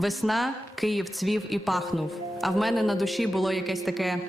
Весна, Київ цвів і пахнув. А в мене на душі було якесь таке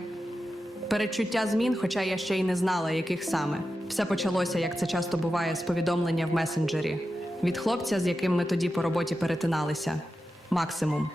передчуття змін, хоча я ще й не знала, яких саме. Все почалося, як це часто буває, з повідомлення в месенджері від хлопця, з яким ми тоді по роботі перетиналися. Максимум.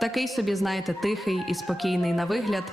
Такий собі, знаєте, тихий і спокійний на вигляд,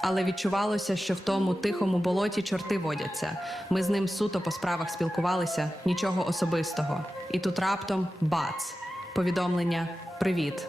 але відчувалося, що в тому тихому болоті чорти водяться. Ми з ним суто по справах спілкувалися, нічого особистого. І тут раптом бац! Повідомлення Привіт.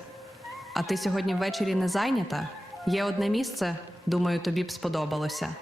А ти сьогодні ввечері не зайнята? Є одне місце, думаю, тобі б сподобалося.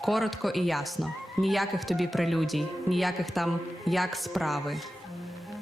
Коротко і ясно. Ніяких тобі прелюдій, ніяких там як справи.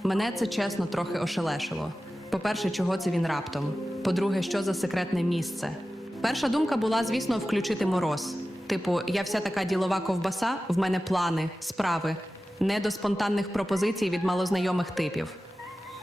Мене це чесно трохи ошелешило. По-перше, чого це він раптом? По-друге, що за секретне місце? Перша думка була, звісно, включити мороз. Типу, я вся така ділова ковбаса, в мене плани, справи, не до спонтанних пропозицій від малознайомих типів.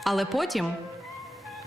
Але потім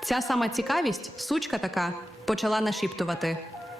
ця сама цікавість, сучка така, почала нашіптувати: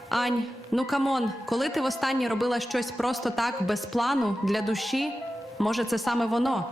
Ань, ну камон, коли ти востаннє робила щось просто так, без плану, для душі, може, це саме воно.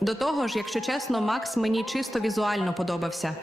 До того ж, якщо чесно, Макс мені чисто візуально подобався.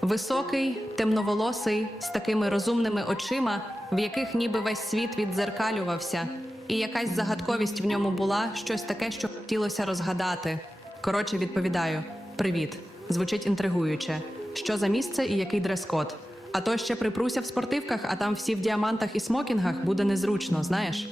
Високий, темноволосий, з такими розумними очима, в яких ніби весь світ віддзеркалювався, і якась загадковість в ньому була, щось таке, що хотілося розгадати. Коротше, відповідаю: Привіт. Звучить інтригуюче. Що за місце і який дрес-код? А то ще припруся в спортивках, а там всі в діамантах і смокінгах буде незручно, знаєш?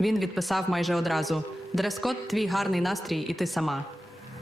Він відписав майже одразу: дрес-код твій гарний настрій, і ти сама.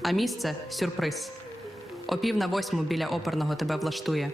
А місце сюрприз. О пів на восьму біля оперного тебе влаштує.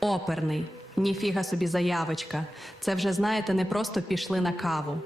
Оперний. Ніфіга собі заявочка. Це вже, знаєте, не просто пішли на каву.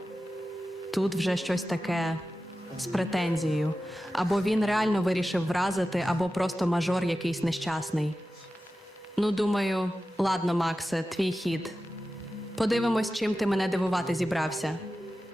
Тут вже щось таке з претензією. Або він реально вирішив вразити, або просто мажор якийсь нещасний. Ну, думаю, ладно, Максе, твій хід. Подивимось, чим ти мене дивувати зібрався.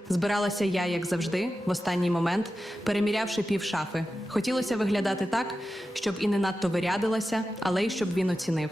Збиралася я, як завжди, в останній момент, перемірявши пів шафи. Хотілося виглядати так, щоб і не надто вирядилася, але й щоб він оцінив.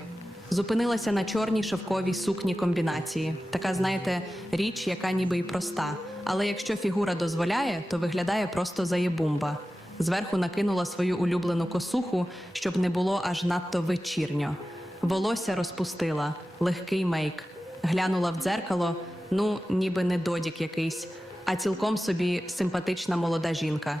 Зупинилася на чорній шовковій сукні комбінації. Така, знаєте, річ, яка ніби й проста. Але якщо фігура дозволяє, то виглядає просто заєбумба. Зверху накинула свою улюблену косуху, щоб не було аж надто вечірньо. Волосся розпустила, легкий мейк. Глянула в дзеркало, ну, ніби не додік якийсь, а цілком собі симпатична молода жінка.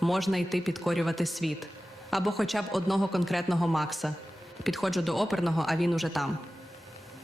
Можна йти підкорювати світ. Або хоча б одного конкретного Макса. Підходжу до оперного, а він уже там.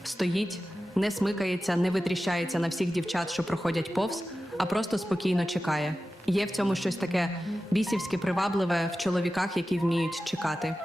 Стоїть, не смикається, не витріщається на всіх дівчат, що проходять повз, а просто спокійно чекає. Є в цьому щось таке бісівське привабливе в чоловіках, які вміють чекати.